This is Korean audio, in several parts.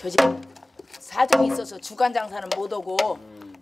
아따 저집 사정이 있어서 주간 장사는 못 오고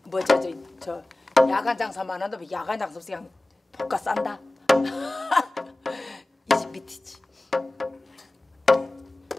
뭐 저 저 저 야간 장사만 보면 야간 장사 없이 그냥 볶아 싼다. 이 집 밑이지.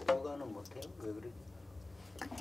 휴가는 못해요? 왜 그래?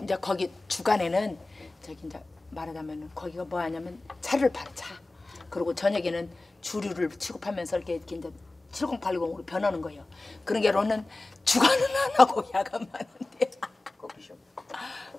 이제 거기 주간에는 저기 이제 말하자면 거기가 뭐 하냐면 차를 팔아 차. 그리고 저녁에는 주류를 취급하면서 이렇게, 이렇게 이제 7080으로 변하는 거예요. 그런 게 로는 주간은 안 하고 야간만 커피숍.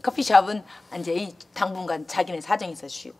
커피숍은 이제 이 당분간 자기네 사정이 있어 쉬고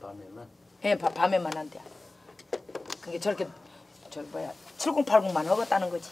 밤에만 예, 바- 밤에만 한대. 그게 저렇게 저 뭐야 7080만 하겠다는 거지.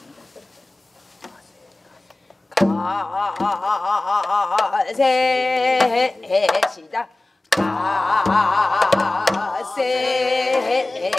가세 시작 가세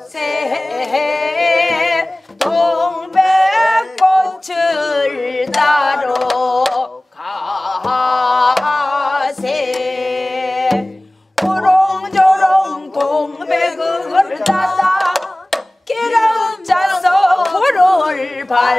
가세 동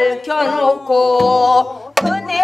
밝혀놓고 그네이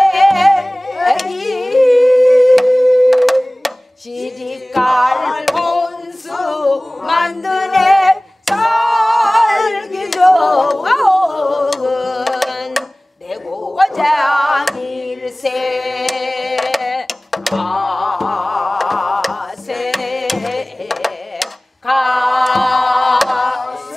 시집갈 본수 만드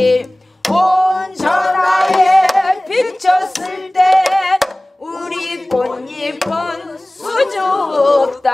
온 전하에 비쳤을 때 우리 꽃잎은 수줍다고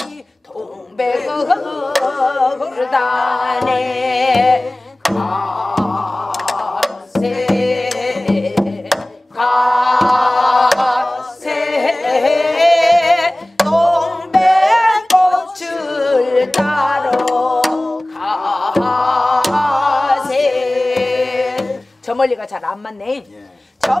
안 맞네 예. 저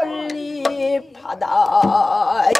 멀리 바다에는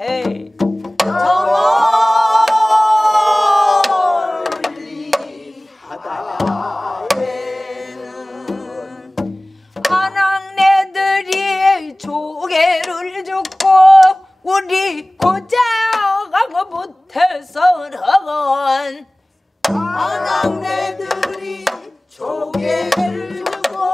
헤이 아낙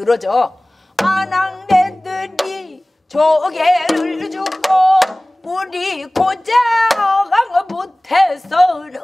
늘어져 아낙네들이 조개를 줍고 우리 고자가 못해서는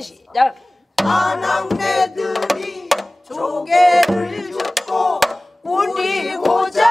시작. 아낙네들이 조개를 줍고 우리 고장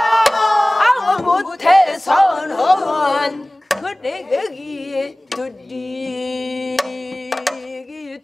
못해서는 그래기 들이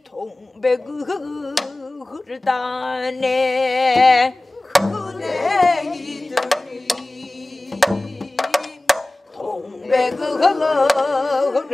동백을 다네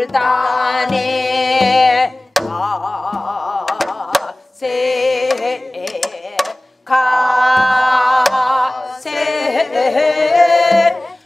다네 가세 가세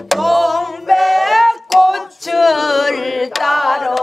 동백꽃을 따러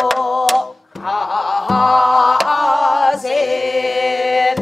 가세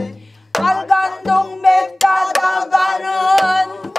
빨간 동맥 따다가는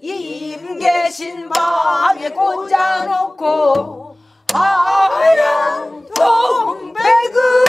임 계신 방에 꽂아놓고 하얀 동백을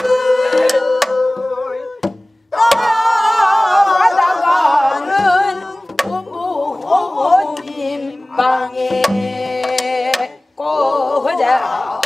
따라가는 부모님 방에 꽂아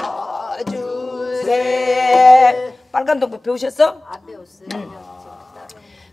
주세 빨간 동백 배우셨어? 안 배웠어요.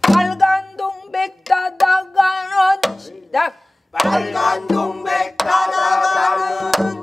빨간 동백 따다가는 시작 빨간 동백 따라가는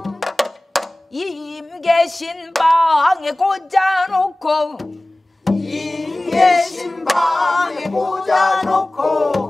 임 계신 방에 꽂아놓고. 임계 신 방에 꽂아놓고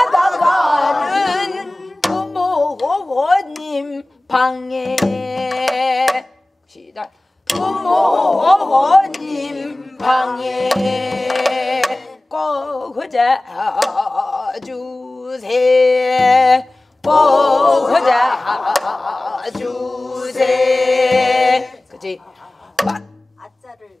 아자를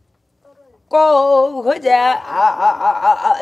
꽂아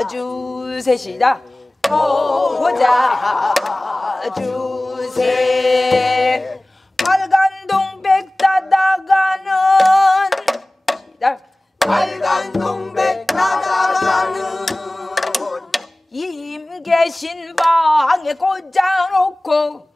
주세 시작 꽂아 주세 빨간 동백 따다가는 시작. 빨간 동백 따라가는 임 계신 방에 꽂아놓고.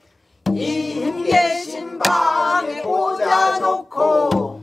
임계 신 방에 꽂아놓고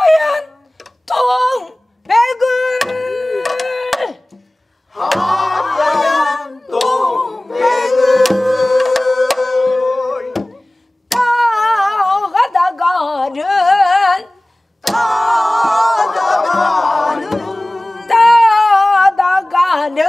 하얀 동백을? 하얀 동백을? 따가다가는 따라가는 따다가는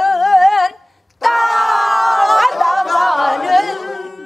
따다가는.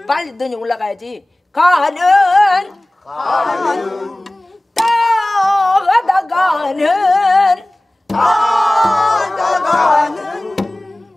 빨리 눈이 올라가야지. 가는 가는 따다가는 따라가는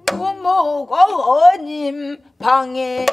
부모님 방에.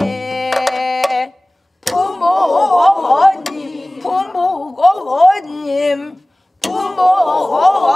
부모님 부모님 부모님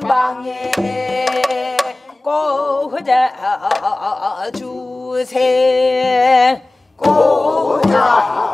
방에. 꽂아 주세. 꽂아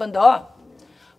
번 더.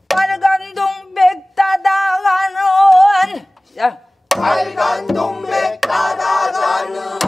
빨간 동백 따다가는 자, 빨간 동백 따라가는.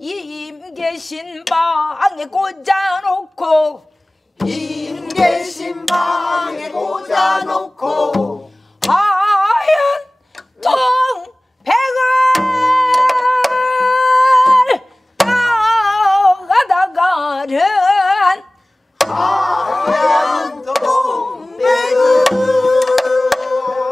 임 계신 방에 꽂아놓고. 임계 신 방에 꽂아놓고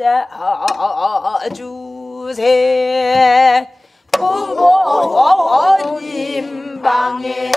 꽂아 주세. 부모님 방에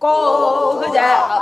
꽂아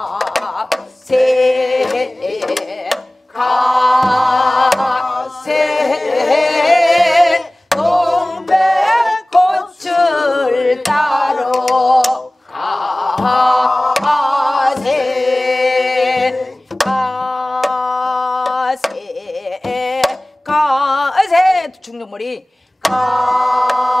중력머리. 가세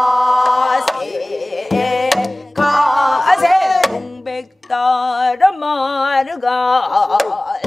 가세. 동백 따라 마르 가세.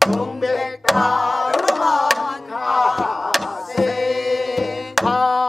동백 따르만 가세. 가세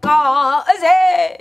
가세.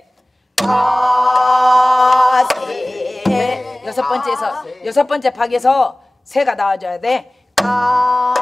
가세. 여섯 번째에서 여섯 번째 박에서 새가 나와줘야 돼. 가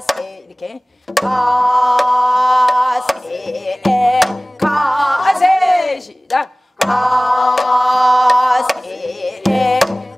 세 이렇게. 가세 가세. 시작. 가세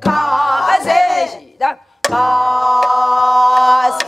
가세. 시작. 가세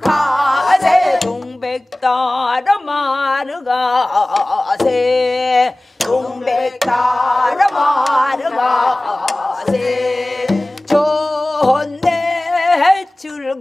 가세. 동백따라 마르 가세. 동백따라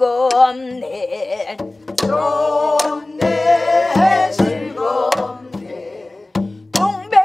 즐겁네. 좋네 즐겁네. 동백꽃이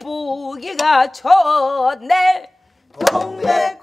보기가 좋네. 동백꽃이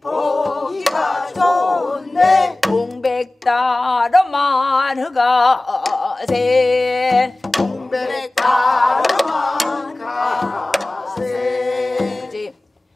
보기가 좋네. 동백따라 마르가세. 동백다름만 가세. 이제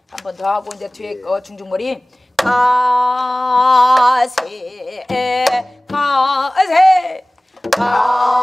한번 더 하고 이제 뒤에 거 중중머리 가세 가세 가세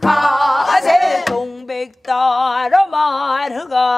가세 동백따라 마르가세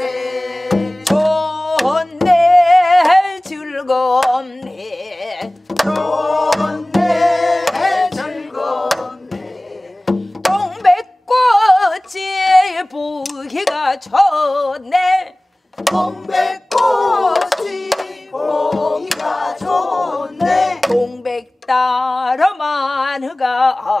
동백꽃이 보기가 좋네. 동백따라 마르가세.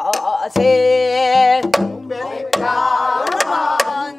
동백다름만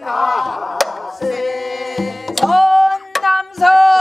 가세. 선남선녀의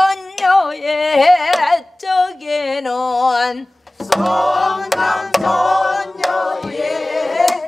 쪽에는 선남선녀의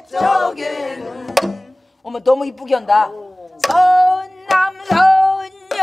쪽에는 어머 너무 이쁘게 한다. 선남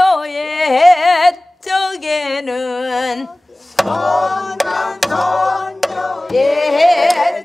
선녀의 쪽에는 선남 선녀의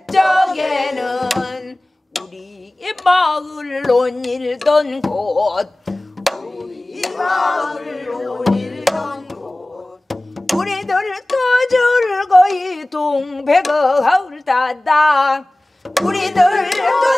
옛적에는 우리 마을 논일던 곳이 마을로 일던 곳. 우리들 떠들거이 동백을 따다 우리들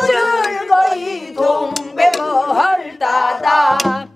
떠들거이 동백을 따다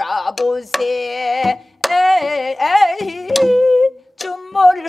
돌아보세. 에이 춤을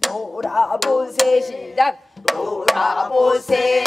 돌아보세 시작. 돌아보세.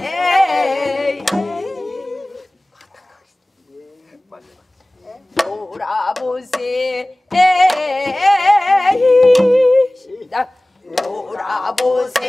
에이 돌아보세. 에이 시작. 돌아보세.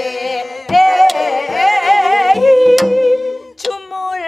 에이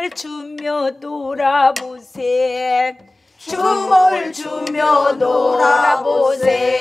춤을 추며 돌아보세. 춤을 추며 돌아보세.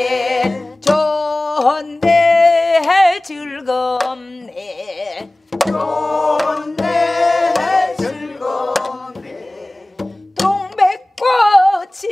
좋네 즐겁네. 좋네 즐겁네. 동백꽃이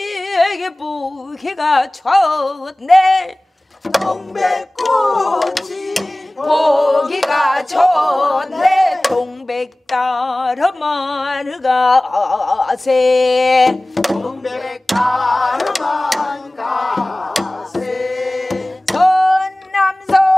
보기가 좋네. 동백꽃이 보기가 좋네. 동백따 라 마르가세. 동백다름만 가세. 전남선녀의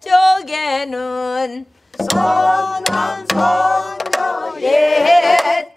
쪽에는 선남선녀의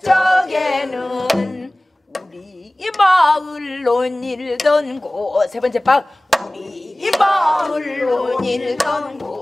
옛적에는 우리 이 마을 논일던 곳. 세 번째 방. 우리 이 마을 논일던 곳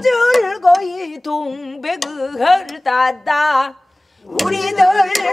즐거이 동백을 따다. 우리들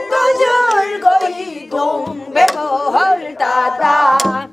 또 즐거이 동백을 따다.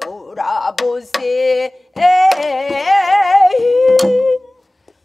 돌아보세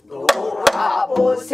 돌아보세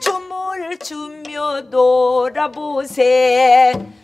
춤을 추며 돌아보세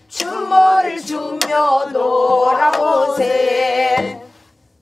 춤을 추며 돌아보세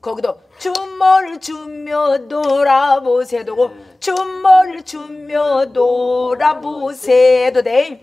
거기도 춤을 추며 돌아보세도 춤을 추며 돌아보세도 돼.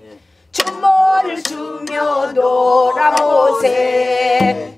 춤을 추며 돌아보세.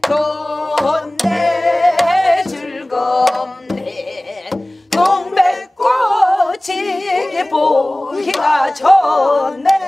좋네 즐겁네. 동백꽃이 보기가 좋네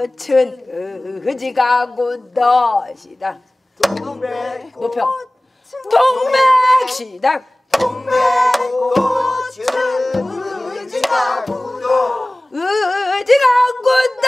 꽃은 굳어시다. 동백 높여. 동백 시작 동백 꽃은 의지가 굳어 의지가 굳어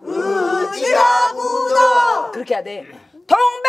의지가 굳어 그렇게 해야 돼. 동백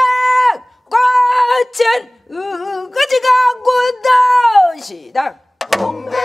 꽃은 의지가 굳어 시작 동백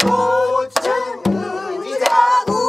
꽃은 의지가 굳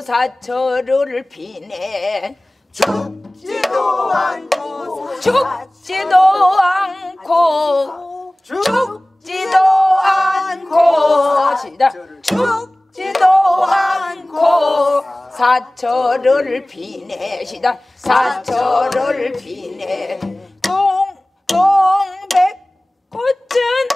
사철을 피네 죽지도 않고 죽지도 않고 죽지도 않고 시다 죽지도 않고 사철을 피네 시다 사철을 피네 동 동백꽃은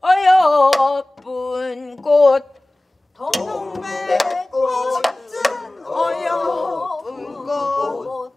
어여쁜 꽃. 동백꽃은 어여쁜 꽃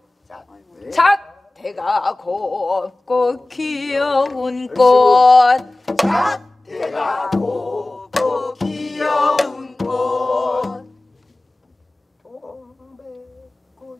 잣대가 곱고 귀여운 꽃 잣대가 곱고 귀여운 꽃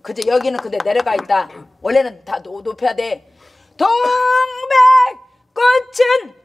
그죠 여기는 근데 내려가 있다. 원래는 다 노- 높여야 돼. 동백꽃은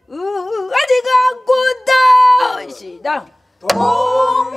의지가 굳어! 시다 동백꽃은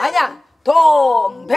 아니야 동백꽃은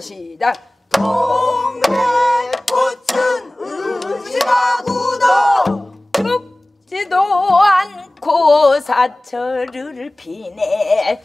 시다. 동백꽃은 의지가 굳어 죽지도 않고 사철을 피네.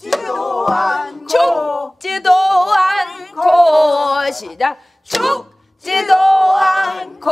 죽지도 않고 죽지도 않고 시작 죽지도 않고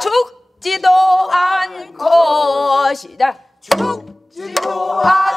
죽지도 않고 시작 죽지도 않고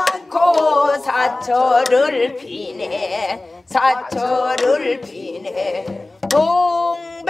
사철을 피네 사철을 피네. 동백꽃은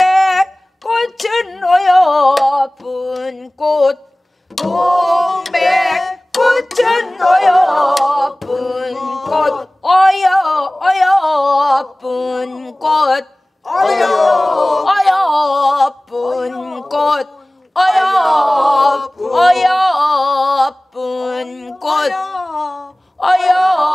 어여쁜 꽃. 동백꽃은 어여쁜 꽃. 어여 어여쁜 꽃. 어여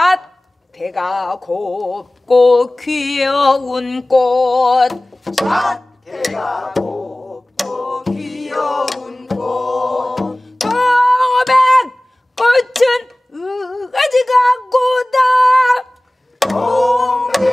잣대가 곱고 귀여운 꽃. 잣대가 곱고 귀여운 꽃. 동백 꽃은 의지가 굳어 동백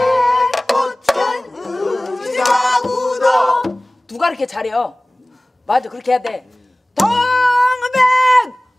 꽃은 의지가 굳어 누가 이렇게 잘해요? 맞아 그렇게 해야 돼. 동백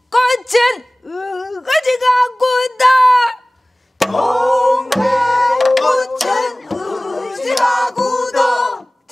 꽃은 의지가 굳어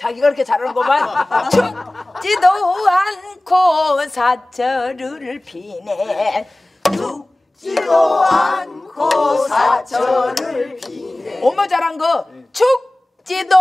자기가 그렇게 잘하는구만. 죽지도 않고 사철을 피네. 죽지도 않고 사철을 피네. 엄마 잘한 거. 죽지도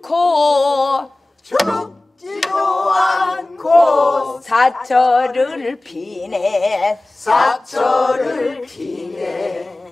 않고. 죽지도 않고 사철을 피네. 사철을 피네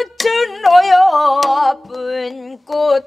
꽃은 어여쁜 꽃.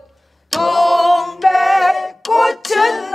동백꽃은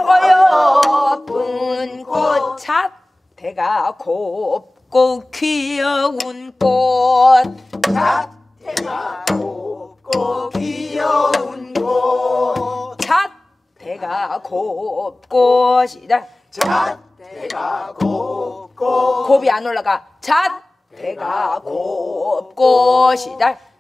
어여쁜 꽃. 잣대가 곱고 귀여운 꽃. 잣대가 곱고 귀여운 꽃. 잣대가 곱고 시다 잣대가 곱고. 곱이 안 올라가. 잣 대가 곱고 시다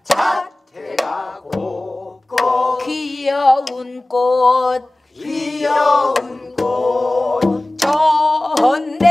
잣대가 곱고 귀여운 꽃. 귀여운 꽃. 좋네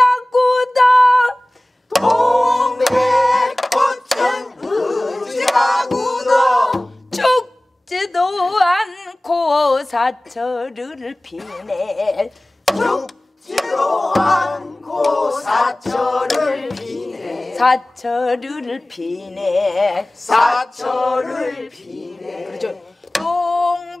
사철을 피네. 죽지도 않고 사철을 피네. 사철을 피네. 사철을 피네 그렇죠. 동백꽃은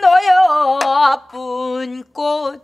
너여 아픈 꽃.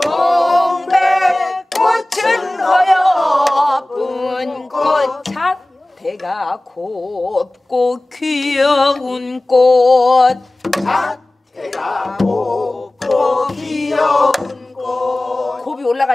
동백꽃은 너여 아픈 꽃. 자태가 곱고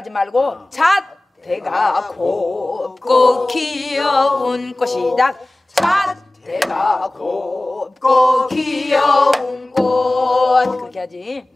올라가지 말고 자태가 곱고 귀여운 꽃이다. 자태가 곱고 귀여운 꽃. 그렇게 하지.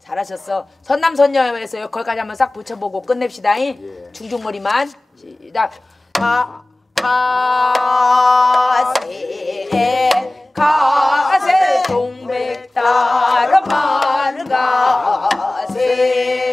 잘하셨어. 선남선녀에서 거기까지 한번 싹 붙여보고 끝냅시다. 중중머리만. 시작. 가 가세 가세 동백 따라만 가세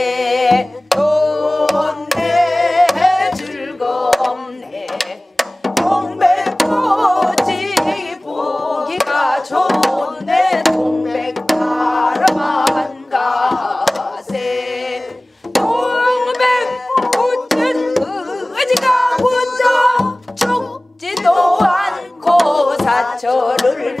않고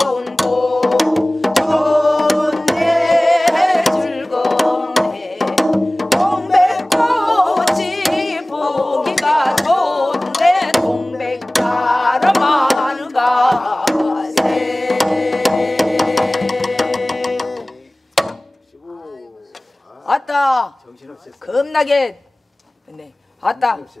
아따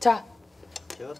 자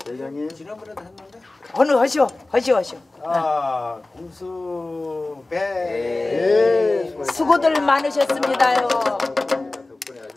대장님. 지난번에도 했는데? 어느 하시오 하시오 하시오. 아, 공수 배. 예, 수고들 많으셨습니다요.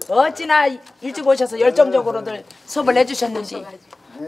어찌나 일찍 오셔서 열정적으로들 수업을 해주셨는지.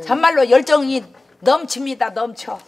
참말로 열정이 넘칩니다 넘쳐.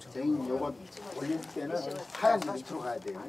선생님 요거 올릴 때는 하얀 밑으로 가야 돼요.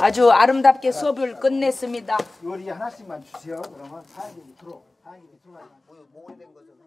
아주 아름답게 수업을 끝냈습니다. 요리 하나씩만 주세요. 그러면 하얀 밑으로 하얀 밑으로 가야 돼요. 뭐, 뭐된 것은.